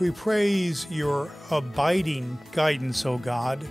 We praise your abiding guidance, O God.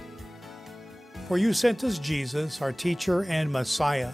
For you sent us Jesus, our teacher and Messiah,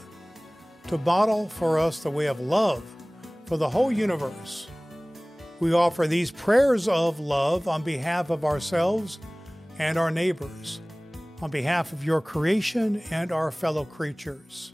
to model for us the way of love for the whole universe. We offer these prayers of love on behalf of ourselves and our neighbors, on behalf of your creation and our fellow creatures.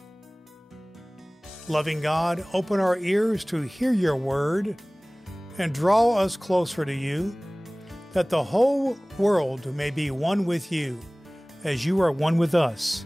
Loving God, open our ears to hear your word and draw us closer to you, that the whole world may be one with you, as you are one with us.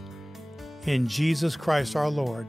In Jesus Christ our Lord.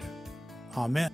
Amen.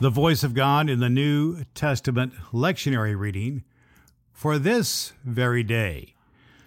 The voice of God in the New Testament lectionary reading for this very day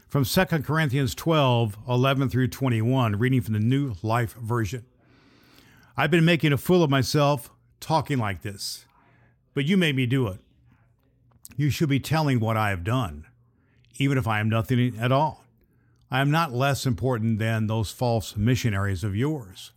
from 2 Corinthians 12 11 through 21, reading from the New Life Version. I've been making a fool of myself talking like this, but you made me do it. You should be telling what I have done, even if I am nothing at all. I am not less important than those false missionaries of yours.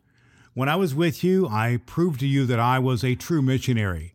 When I was with you, I proved to you that I was a true missionary.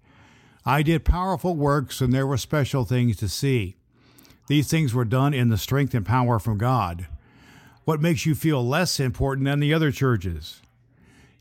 I did powerful works, and there were special things to see. These things were done in the strength and power from God. What makes you feel less important than the other churches?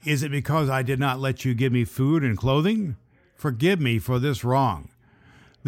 Is it because I did not let you give me food and clothing? Forgive me for this wrong.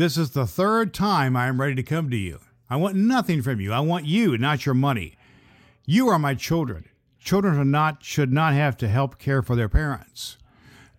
This is the third time I am ready to come to you. I want nothing from you. I want you, not your money. You are my children. Children are not should not have to help care for their parents.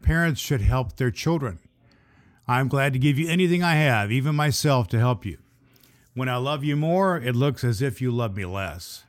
Parents should help their children. I'm glad to give you anything I have, even myself, to help you. When I love you more, it looks as if you love me less.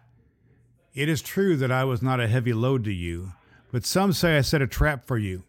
It is true that I was not a heavy load to you, but some say I set a trap for you.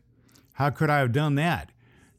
How could I have done that?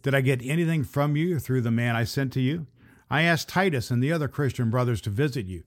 Did I get anything from you through the man I sent to you? I asked Titus and the other Christian brothers to visit you.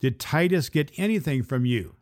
Did Titus get anything from you?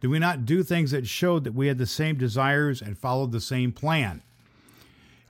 Did we not do things that showed that we had the same desires and followed the same plan?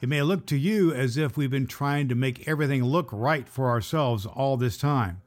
It may look to you as if we've been trying to make everything look right for ourselves all this time.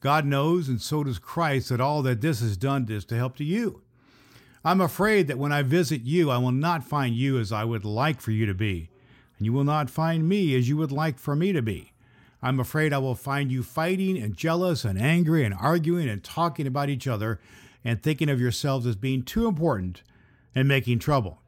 God knows, and so does Christ, that all that this has done is to help to you. I'm afraid that when I visit you, I will not find you as I would like for you to be and you will not find me as you would like for me to be. I'm afraid I will find you fighting and jealous and angry and arguing and talking about each other and thinking of yourselves as being too important and making trouble.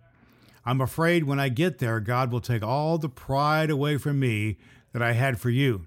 I'm afraid when I get there, God will take all the pride away from me that I had for you.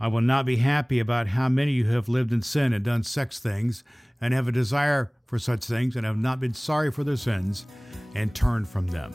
I will not be happy about how many you have lived in sin and done sex things and have a desire for such things and have not been sorry for their sins and turned from them